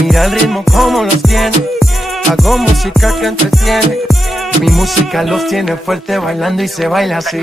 Mira el ritmo como los tiene. Hago música que entretiene. Mi música los tiene fuerte bailando y se baila así.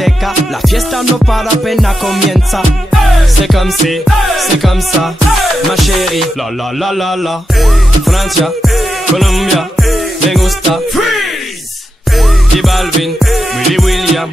Discoteca, la fiesta no para apenas comienza. C'est comme si, c'est comme ça, ma chérie. La la la la la. Francia, Colombia, me gusta. Freeze. Y Balvin, Willy William,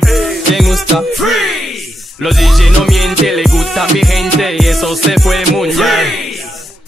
me gusta. Freeze. Los DJ no mienten, le gusta a mi gente y eso se fue muy bien.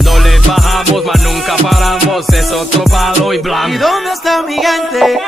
No le bajamos, mas nunca paramos, es otro palo y ¿Y blanco. dónde está mi gente?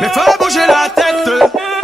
Me fait bouger la tête.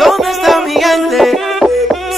¿Y dónde está mi gente?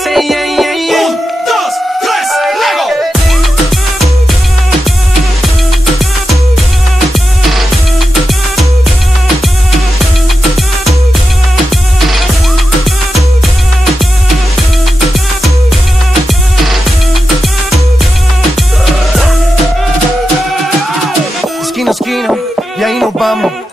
Say yeah, yeah, yeah. Un, dos, tres, Lego. Esquina esquina, y ahí nos vamos.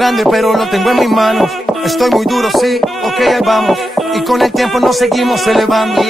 Grande, pero lo tengo en mis manos. Estoy muy duro, sí, ok, ahí vamos. Y con el tiempo nos seguimos elevando.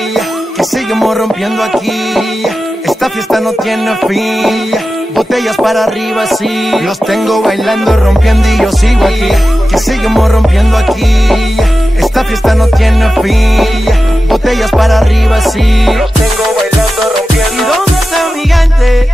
Que seguimos rompiendo aquí. Esta fiesta no tiene fin. Botellas para arriba, sí. Los tengo bailando, rompiendo y yo sigo aquí. Que seguimos rompiendo aquí. Esta fiesta no tiene fin. Botellas para arriba, sí. Los tengo bailando, rompiendo. ¿Y dónde está mi gente?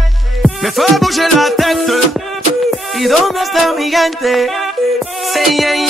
Me fait bouger la tête. ¿Y dónde está mi gente? Say yeah, yeah.